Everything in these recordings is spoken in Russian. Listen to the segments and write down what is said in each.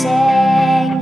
kieszeni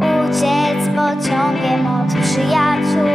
Uciec pociągiem od przyjaciół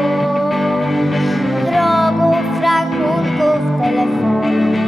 Wrogów, rachunków, telefonów.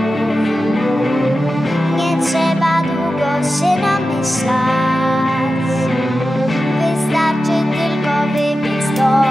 Nie trzeba długo się namyślać Wystarczy tylko wypić to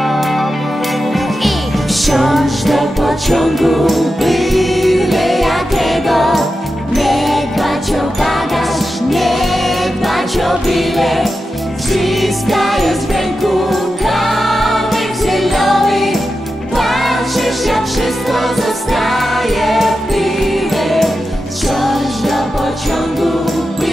I wsiąść do pociągu, got. Wszystko jest w ręku.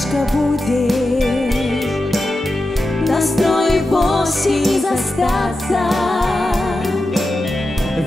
лета тяжко будет Настрой в осени застаться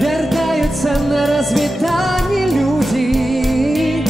Вертаються на розвітанні люди,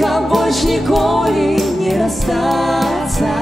Кам больше ніколи не расстаться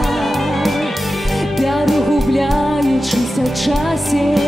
Перегубляючись о часе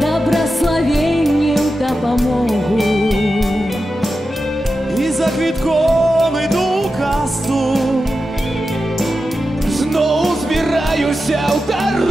Добрословенням допомогу і за квітком seu terror.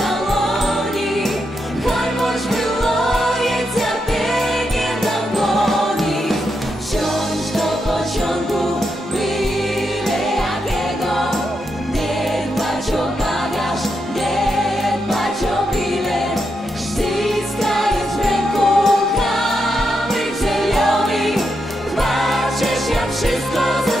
Christmas.